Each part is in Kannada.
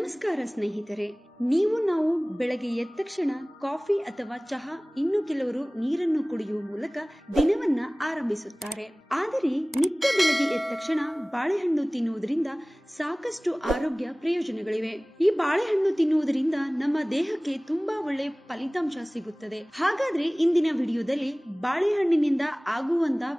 ನಮಸ್ಕಾರ ಸ್ನೇಹಿತರೆ. ನೀವು ನಾವು ಬೆಳಗ್ಗೆ ಎದ್ದ ತಕ್ಷಣ ಕಾಫಿ ಅಥವಾ ಚಹಾ, ಇನ್ನು ಕೆಲವರು ನೀರನ್ನು ಕುಡಿಯುವ ಮೂಲಕ ದಿನವನ್ನ ಆರಂಭಿಸುತ್ತಾರೆ. ಆದರೆ ನಿತ್ಯ ಬೆಳಗ್ಗೆ ಎದ್ದ ತಕ್ಷಣ ಬಾಳೆಹಣ್ಣು ತಿನ್ನುವುದರಿಂದ ಸಾಕಷ್ಟು ಆರೋಗ್ಯ ಪ್ರಯೋಜನಗಳಿವೆ. ಈ ಬಾಳೆಹಣ್ಣು ತಿನ್ನುವುದರಿಂದ ನಮ್ಮ ದೇಹಕ್ಕೆ ತುಂಬಾ ಒಳ್ಳೆ ಫಲಿತಾಂಶ ಸಿಗುತ್ತದೆ. ಹಾಗಾದ್ರೆ ಇಂದಿನ ವಿಡಿಯೋದಲ್ಲಿ ಬಾಳೆಹಣ್ಣಿನಿಂದ ಆಗುವಂತ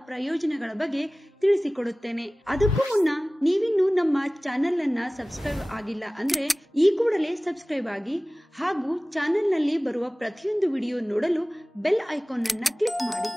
ಪ್ರಯೋಜನಗಳ ಬಗ್ಗೆ ತಿಳಿಸಿಕೊಡುತ್ತೇನೆ. ಅದಕ್ಕೂ ಮುನ್ನ ನೀವಿನ್ನು ನಮ್ಮ ಚಾನೆಲ್ ಅನ್ನ ಸಬ್ಸ್ಕ್ರೈಬ್ ಆಗಿಲ್ಲ ಅಂದ್ರೆ ಈ ಕೂಡಲೇ ಸಬ್ಸ್ಕ್ರೈಬ್ ಆಗಿ ಹಾಗೂ ಚಾನೆಲ್ನಲ್ಲಿ ಬರುವ ಪ್ರತಿಯೊಂದು ವಿಡಿಯೋ ನೋಡಲು ಬೆಲ್ ಐಕಾನ್ ಅನ್ನ ಕ್ಲಿಕ್ ಮಾಡಿ.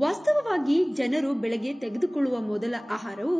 ವಾಸ್ತವವಾಗಿ ಜನರು ಬೆಳಗ್ಗೆ ತೆಗೆದುಕೊಳ್ಳುವ ಮೊದಲ ಆಹಾರವು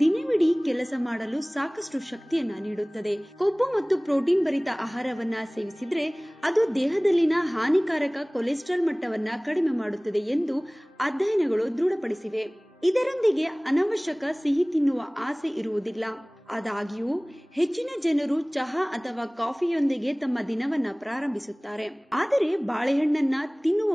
ದಿನವಿಡೀ ಕೆಲಸ ಮಾಡಲು ಸಾಕಷ್ಟು ಶಕ್ತಿಯನ್ನ ನೀಡುತ್ತದೆ. ಕೊಬ್ಬು ಮತ್ತು ಪ್ರೋಟೀನ್ ಭರಿತ ಆಹಾರವನ್ನ ಸೇವಿಸಿದ್ರೆ ಅದು ದೇಹದಲ್ಲಿನ ಹಾನಿಕಾರಕ ಕೊಲೆಸ್ಟ್ರಾಲ್ ಮಟ್ಟವನ್ನ ಕಡಿಮೆ ಮಾಡುತ್ತದೆ ಎಂದು ಅಧ್ಯಯನಗಳು ದೃಢಪಡಿಸಿವೆ. ಇದರೊಂದಿಗೆ ಅನವಶ್ಯಕ ಸಿಹಿ ತಿನ್ನುವ ಆಸೆ ಇರುವುದಿಲ್ಲ. ಆದಾಗ್ಯೂ, ಹೆಚ್ಚಿನ ಜನರು ಚಹಾ ಅಥವಾ ಕಾಫಿಯೊಂದಿಗೆ ತಮ್ಮ ದಿನವನ್ನ ಪ್ರಾರಂಭಿಸುತ್ತಾರೆ. ಆದರೆ ಬಾಳೆಹಣ್ಣನ್ನ ತಿನ್ನುವ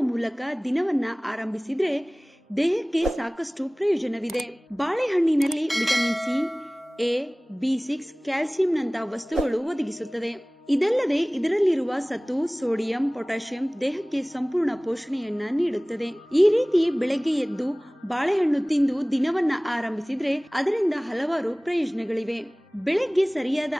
ಮೂಲಕ ದಿನವನ್ನ ಆರಂಭಿಸಿದ್ರೆ ದೇಹಕ್ಕೆ ಸಾಕಷ್ಟು ಪ್ರಯೋಜನವಿದೆ. ಬಾಳೆಹಣ್ಣಿನಲ್ಲಿ vitamin C A B six ಕ್ಯಾಲ್ಸಿಯಂನಂತಹ ವಸ್ತುಗಳು ಒದಗಿಸುತ್ತದೆ. ಇದಲ್ಲದೆ ಇದರಲ್ಲಿರುವ ಸತು ಸೋಡಿಯಂ, ಪೊಟ್ಯಾಷಿಯಂ ದೇಹಕ್ಕೆ ಸಂಪೂರ್ಣ ಪೋಷಣೆಯನ್ನ ನೀಡುತ್ತದೆ. ಈ ರೀತಿ ಬೆಳಗ್ಗೆ ಎದ್ದು ಬಾಳೆಹಣ್ಣು ತಿಂದು ದಿನವನ್ನ ಆರಂಭಿಸಿದ್ರೆ ಅದರಿಂದ ಹಲವಾರು ಪ್ರಯೋಜನಗಳಿವೆ. ಬೆಳಗ್ಗೆ ಸರಿಯಾದ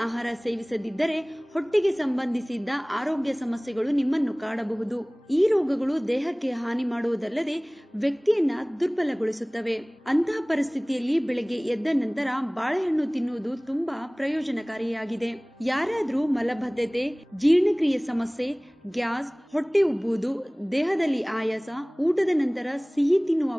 ಆಹಾರ ಸೇವಿಸದಿದ್ದರೆ ಹೊಟ್ಟೆಗೆ ಸಂಬಂಧಿಸಿದ ಆರೋಗ್ಯ ಸಮಸ್ಯೆಗಳು ನಿಮ್ಮನ್ನು ಕಾಡಬಹುದು. ಈ ರೋಗಗಳು ದೇಹಕ್ಕೆ ಹಾನಿ ಮಾಡುವುದಲ್ಲದೆ ವ್ಯಕ್ತಿಯನ್ನ ದುರ್ಬಲಗೊಳಿಸುತ್ತವೆ. ಅಂತಹ ಪರಿಸ್ಥಿತಿಯಲ್ಲಿ ಬೆಳಗ್ಗೆ ಎದ್ದ ನಂತರ ಬಾಳೆಹಣ್ಣು ತಿನ್ನುವುದು ತುಂಬಾ ಪ್ರಯೋಜನಕಾರಿಯಾಗಿದೆ. ಯಾರಾದರೂ ಮಲಬದ್ಧತೆ, ಜೀರ್ಣಕ್ರಿಯೆ ಸಮಸ್ಯೆ, ಗ್ಯಾಸ್, ಹೊಟ್ಟೆ ಉಬ್ಬುವುದು, ದೇಹದಲ್ಲಿ ಆಯಾಸ, ಊಟದ ನಂತರ ಸಿಹಿ ತಿನ್ನುವ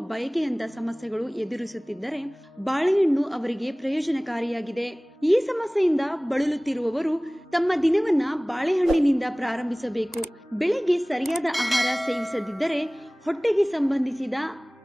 ಬಯಕೆಯಂತ ಸಮಸ್ಯೆಗಳು ಎದುರಿಸುತ್ತಿದ್ದರೆ ಬಾಳೆಹಣ್ಣು ಅವರಿಗೆ ಪ್ರಯೋಜನಕಾರಿಯಾಗಿದೆ. ಈ ಸಮಸ್ಯೆಯಿಂದ ಬಳಲುತ್ತಿರುವವರು ತಮ್ಮ ದಿನವನ್ನ ಬಾಳೆಹಣ್ಣಿನಿಂದ ಪ್ರಾರಂಭಿಸಬೇಕು. ಬೆಳಗ್ಗೆ ಸರಿಯಾದ ಆಹಾರ ಸೇವಿಸದಿದ್ದರೆ ಹೊಟ್ಟೆಗೆ ಸಂಬಂಧಿಸಿದ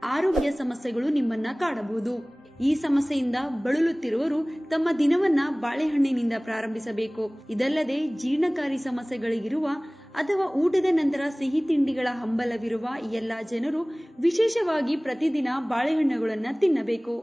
ಆರೋಗ್ಯ ಸಮಸ್ಯೆಗಳು ನಿಮ್ಮನ್ನ ಕಾಡಬಹುದು ಈ ಸಮಸ್ಯೆಯಿಂದ ಬಳಲುತ್ತಿರುವವರು ತಮ್ಮ ದಿನವನ್ನ ಬಾಳೆಹಣ್ಣಿನಿಂದ ಪ್ರಾರಂಭಿಸಬೇಕು. ಇದಲ್ಲದೆ ಜೀರ್ಣಕಾರಿ ಸಮಸ್ಯೆಗಳಿಗಿರುವ ಅಥವಾ ಊಟದ ನಂತರ ಸಿಹಿ ತಿಂಡಿಗಳ ಹಂಬಲವಿರುವ ಎಲ್ಲಾ ಜನರು ವಿಶೇಷವಾಗಿ ಪ್ರತಿದಿನ ಬಾಳೆಹಣ್ಣುಗಳನ್ನು ತಿನ್ನಬೇಕು.